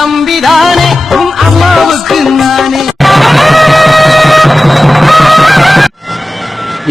தம்பிதானே? உன் அம்மாவுக்கு நானே.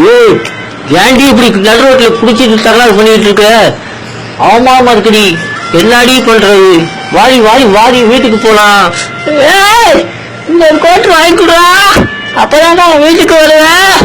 ஏய் ஏன்டி இப்படி நடு ரோட்ல குடிச்சிட்டு தரலாம் பண்ணிட்டு இருக்க? அவமானமா இருக்குடி என்னடி பண்றது? வாடி வாடி வாடி வீட்டுக்கு போலாம் ஏய் இந்த ஒரு கோட்டு. வாங்கிக்குடா அப்பதான் நான் வீட்டுக்கு வருவேன்.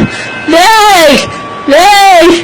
டேய் டேய்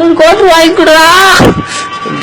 ஒரு கோட்டு. வாங்கிக்குடா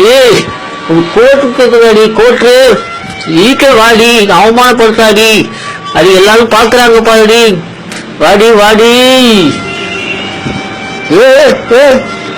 டேய் உன் கோட்டு கேக்குதாடி கோட்டு வீட்டில் வாடி அவமானப்படுத்தாடி அது எல்லாரும் பாக்குறாங்க பாருடி. வாடி வாடி. ஏ ஏ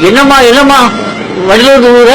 என்னம்மா என்னம்மா? வண்டியில் ஊர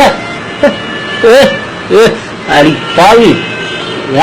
ஏ ஏ அடி பாவி.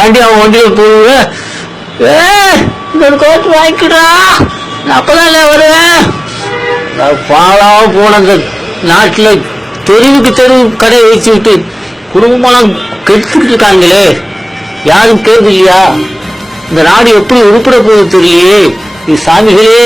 ஏண்டி அவன் வண்டியில் போடுற ஏ இந்த கோட்டு வாங்கிக்கிறா நான் அப்பதான் வருவேன். பாலாக பாழா போன நாட்டில் தெருவுக்கு தெருவு கடை வச்சு விட்டு குடும்பமெல்லாம் கெடுத்துக்கிட்டு இருக்காங்களே. யாரும் இல்லையா இந்த நாடு எப்படி உருப்பிட போகுது தெரியலையே. இது சாமிகளே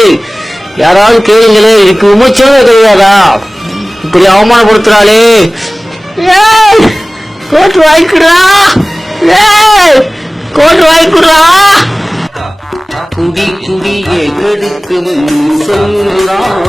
யாராவது கேளுங்களே இதுக்கு விமர்சனமே கிடையாதா? இப்படி அவமானப்படுத்துறாளே. ஏய், கோட்டு வாங்கிக்கிறா ஏய், கோட்டு வாங்கிக்கிறா குடி குடியே கெடுக்கும் சொல்லுறான்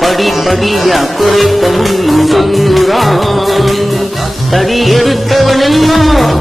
படி படியா குறைக்கும் சொல்லுறான் தடி எடுத்தவனெல்லாம்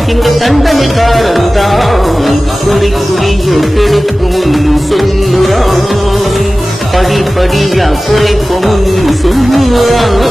இங்கு தண்டனை காலந்தான் குறி குடியே கெடுக்கும் சொல்லுறான். படி படியா குறைக்கும் சொல்லுறான்.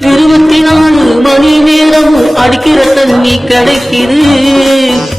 இருபத்தி நாலு மணி நேரம் அடிக்கிற தண்ணி கிடைக்குது.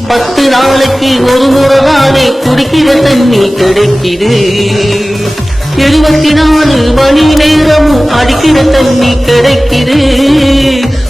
பத்து நாளைக்கு ஒரு முறை குடிக்கிற தண்ணி கிடைக்குது. இருபத்தி நாலு மணி நேரமும் அடிக்கிற தண்ணி கிடைக்குது.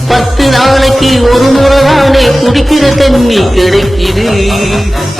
பத்து நாளைக்கு ஒரு முறை குடிக்கிற தண்ணி கிடைக்குது.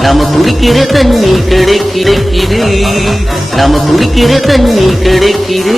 நம்ம குடிக்கிற தண்ணி கிடை கிடைக்குது. நம்ம குடிக்கிற தண்ணி கிடைக்குது.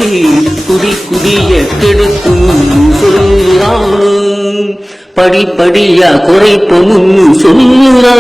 குடி குடிய கெடுக்கும் சொல்லுறான் படிப்படியா படியா சொல்லுறா.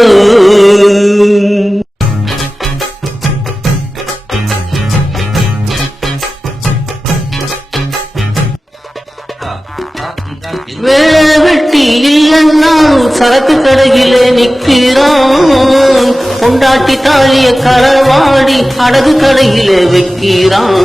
வேலை வெட்டி இல்லைன்னாலும் சரக்கு கடையிலே நிற்கிறான். பொண்டாட்டி தாலிய களவாடி அடகு கடையிலே வைக்கிறான்.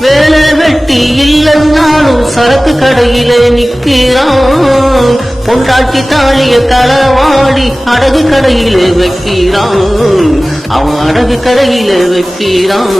வேலை வெட்டி இல்லைன்னா சரக்கு கடையிலே நிக்கிறான் பொண்டாட்டி தாலிய களவாடி அடகு கடையிலே வைக்கிறான். அவன் அடகு கடையிலே வைக்கிறான்.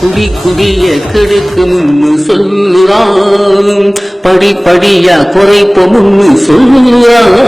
குடி குடிய கெடுக்கும்னு சொல்லுறான் படி படியா குறைப்போம்னு சொல்லுறான்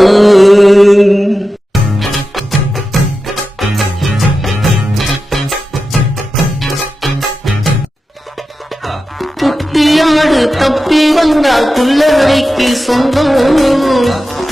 தப்பி சொந்தம்.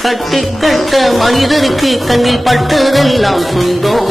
கட்டு கட்ட மனிதருக்கு கண்ணில் பட்டதெல்லாம் சொந்தம்.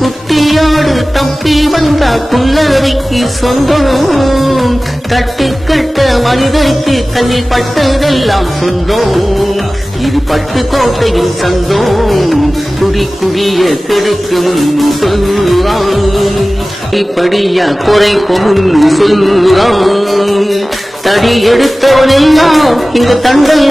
குட்டியாடு தப்பி வந்தால் குள்ளவரைக்கு சொந்தம். கட்டு கட்ட மனிதருக்கு கண்ணில் பட்டதெல்லாம் சொந்தம். இது பட்டு கோட்டையின் சந்தோம். குடி குடிய கெடுக்கும் சொல்லுறான். படியா குறைப்போம் சொல்லுறான். தடி எடுத்தவனெல்லாம் இந்த தண்டல்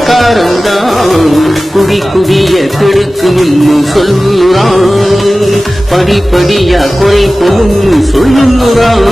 காரந்தான் குடி குடிய கெடுக்கும் சொல்லுறான். படி படியா சொல்லுறான்.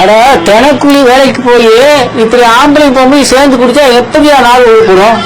அட தினக்கூலி வேலைக்கு போய் இப்படி ஆம்பளை பொம்பளை சேர்ந்து குடிச்சா எப்படியா நாள் ஓடிப்படும்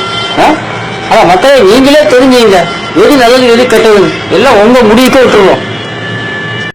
அட மக்களே நீங்களே தெரிஞ்சீங்க. எது நல்லது எது கெட்டது எல்லாம் உங்க முடிவுக்கு விட்டுருவோம்.